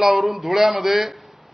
वरून धुळ्यामध्ये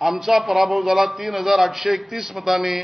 आमचा पराभव झाला. तीन हजार आठशे एकतीस मतांनी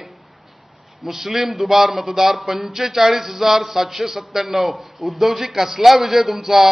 मुस्लिम दुबार मतदार पंचेचाळीस हजार सातशे सत्त्याण्णव. उद्धवजी कसला विजय तुमचा?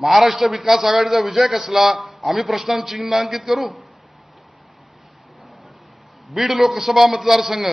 महाराष्ट्र विकास आघाडीचा विजय कसला? आम्ही प्रश्न चिन्हांकित करू? बीड लोकसभा मतदारसंघ.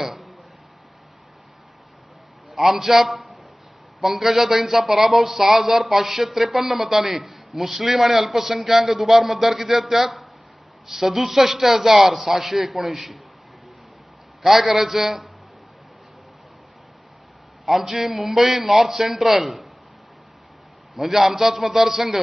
आमच्या पंकजाताईंचा पराभव सहा हजार पाचशे त्रेपन्न मतांनी. मुस्लिम आणि अल्पसंख्याक दुबार मतदार किती आहेत त्यात? सदुसष्ट हजार सहाशे एकोणऐंशी. काय करायचं? आमची मुंबई नॉर्थ सेंट्रल म्हणजे आमचाच मतदारसंघ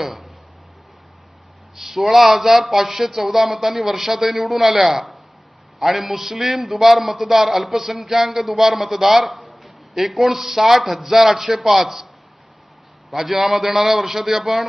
सोळा हजार पाचशे चौदा मतांनी वर्षातही निवडून आल्या. आणि मुस्लिम दुबार मतदार अल्पसंख्याक दुबार मतदार एकोणसाठ हजार आठशे पाच. राजीनामा देणाऱ्या वर्षातही आपण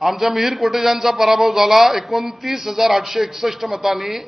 आमच्या मिहीर कोटेजांचा पराभव झाला एकोणतीस हजार आठशे एकसष्ट मतांनी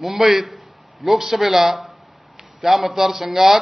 मुंबईत लोकसभेला त्या मतदारसंघात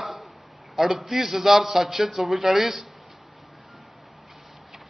अडतीस हजार सातशे चव्वेचाळीस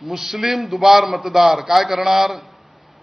मुस्लिम दुबार मतदार. काय करणार?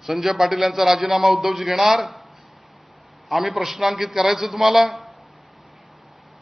संजय पाटील यांचा राजीनामा उद्धवजी घेणार? आम्ही प्रश्नांकित करायचं तुम्हाला?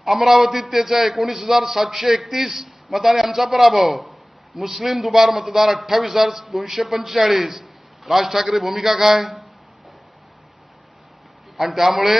अमरावतीत त्याचा एकोणीस हजार सातशे एकतीस मताने आमचा पराभव. मुस्लिम दुबार मतदार अठ्ठावीस हजार दोनशे पंचेचाळीस. राज ठाकरे भूमिका काय? आणि त्यामुळे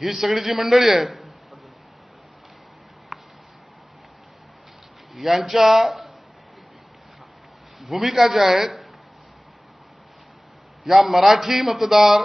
ही सगळी जी मंडळी आहेत यांच्या भूमिका ज्या आहेत या मराठी मतदार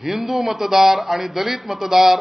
हिंदू मतदार आणि दलित मतदार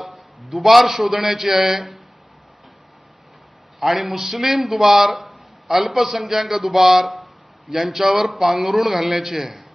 दुबार शोधण्याची आहे. आणि मुस्लिम दुबार अल्पसंख्याक दुबार यांच्यावर पांघरुण घालण्याची आहे.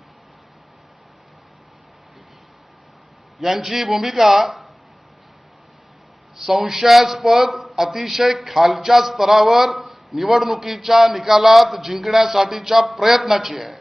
यांची भूमिका संशयास्पद अतिशय खालच्या स्तरावर निवडणुकीच्या निकालात जिंकण्यासाठीच्या प्रयत्नाची आहे.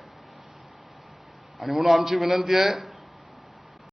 आणि म्हणून आमची विनंती आहे